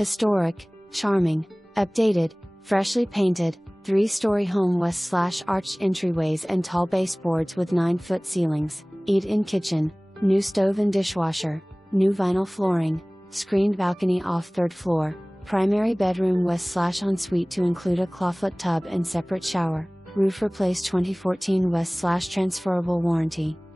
Historic, charming, updated, freshly painted, three story home west slash arched entryways and tall baseboards with 9 foot ceilings, eat in kitchen, new stove and dishwasher, new vinyl flooring, screened balcony off third floor, primary bedroom west slash ensuite to include a clawfoot tub and separate shower, roof replaced 2014 west slash transferable warranty,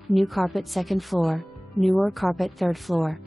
new carpet second floor, newer carpet third floor.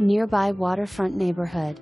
Nearby waterfront neighborhood.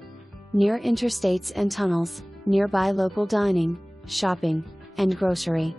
Near interstates and tunnels, nearby local dining, shopping, and grocery.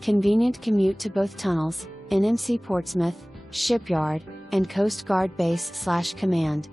Convenient commute to both tunnels, NMC Portsmouth, Shipyard, and Coast Guard Base Command.